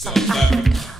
So Africa.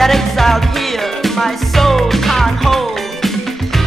that exiled here my soul can't hold.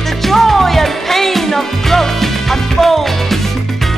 The joy and pain of growth unfolds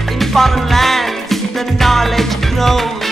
in foreign lands. The knowledge grows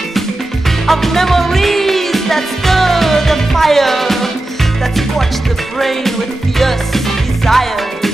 of memories that stir the fire, that scorch the brain with fierce desires.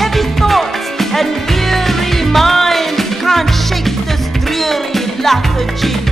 Heavy thoughts and weary minds can't shake this dreary lethargy.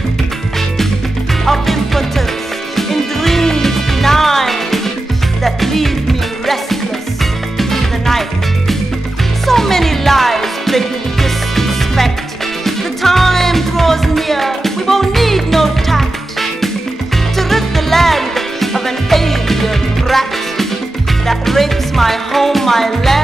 my my home, my land.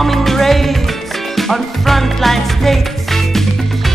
Bombing raids on frontline states.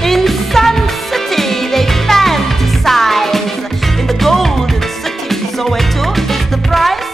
In Sun City, they fantasize. In the golden city, Soweto is the price.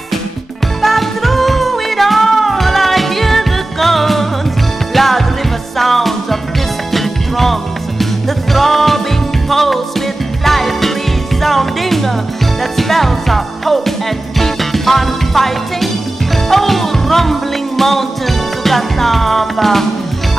But through it all, I hear the guns, loud river sounds of distant drums, the throbbing pulse with life resounding that spells out hope and keep on fighting.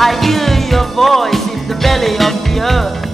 I hear your voice in the belly of the earth.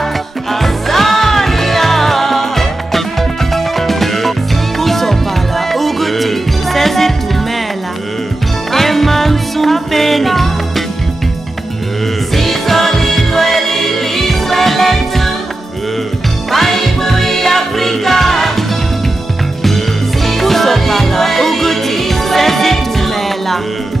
Yeah.